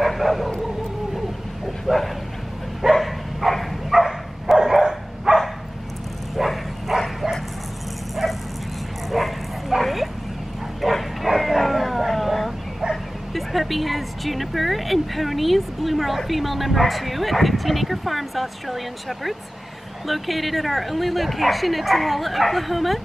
This puppy is Juniper and Pony's, Blue Merle female number two at 15 Acre Farms Australian Shepherds, located at our only location in Talala, Oklahoma.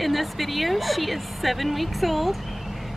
In this video, she is seven weeks old.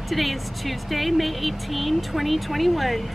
Today is Tuesday, May 18, 2021.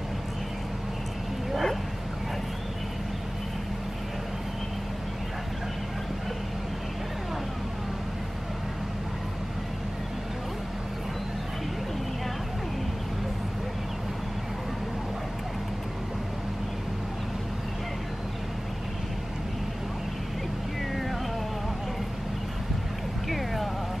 girl.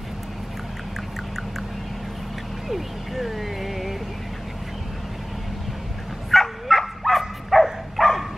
Very good.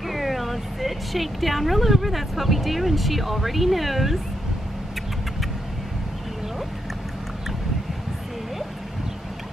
Girl. Sit, shake down, roll over. That's what we do, and she already knows. Heel. Sit.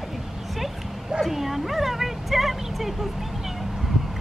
Good. Shake down, roll over. Tummy tickles.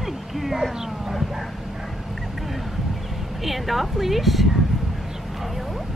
Good girl. Good girl. And off leash. Heel.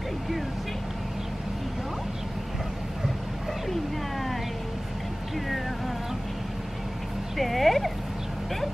Good girl, shake. Heel. Very nice. Good girl. Bed. Bed.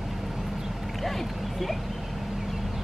Good. Sit.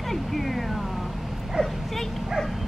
Good girl. Shake.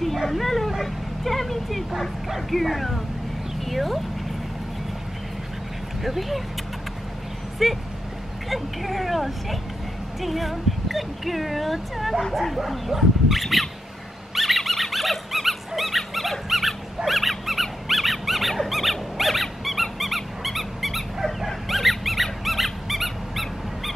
Down, roll over. Tummy tickles. Good girl. Heel. Over here. Sit. Good girl. Shake. Down. Good girl. Tummy tickles.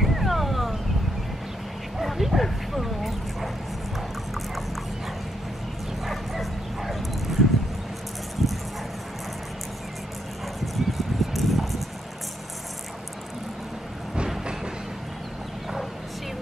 girl. Wonderful. She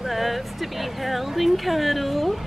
loves to be held and cuddled.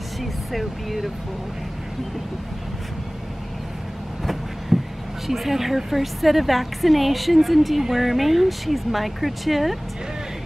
She's so beautiful. She's had her first set of vaccinations and deworming. She's microchipped.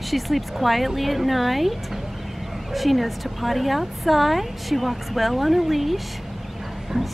She sleeps quietly at night. She knows to potty outside. She walks well on a leash.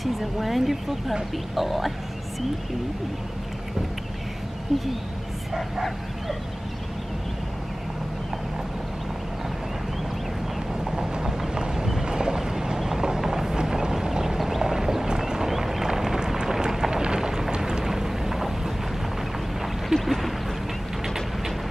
She's a wonderful puppy. Oh, sweet. Yes.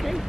Good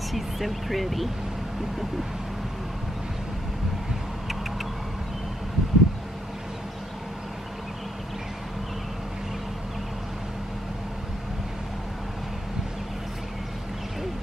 She's so pretty.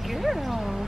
Good girl.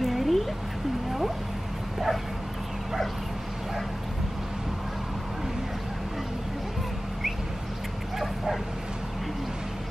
Ready? No.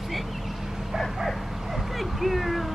Sit. Good girl.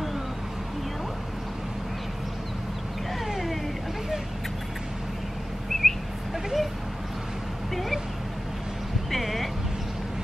Heel. Good. Over here. Over here. Bit. Bit.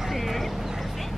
Bit. Sit.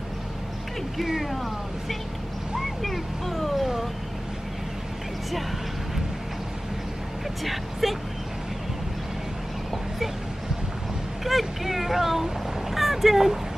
Good girl. Shake. Wonderful. Good job. Good job. Sit. Sit. Good girl. All done.